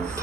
Kommst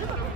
du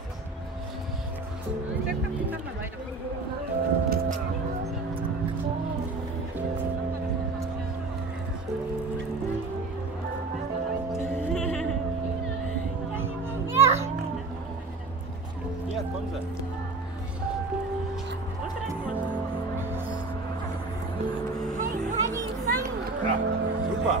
Opa!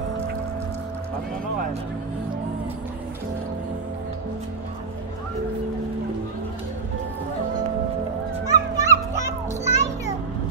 Amanhã não vai, né?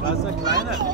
Plaza Kleiner.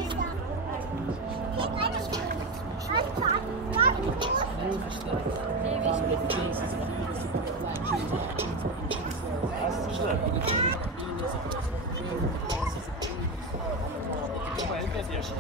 Schon.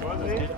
Vorsicht,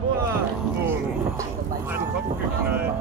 Boah. Oh. An Kopf geknallt.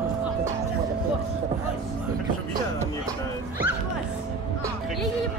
Schon wieder angeknallt. Krieg.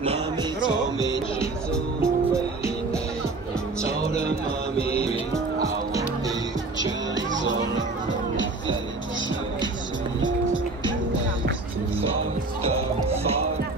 Mommy told me to away. Told her mommy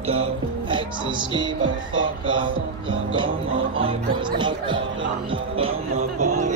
fucked up. Exes give a fuck up. Got my eyeballs fucked up. Got my body.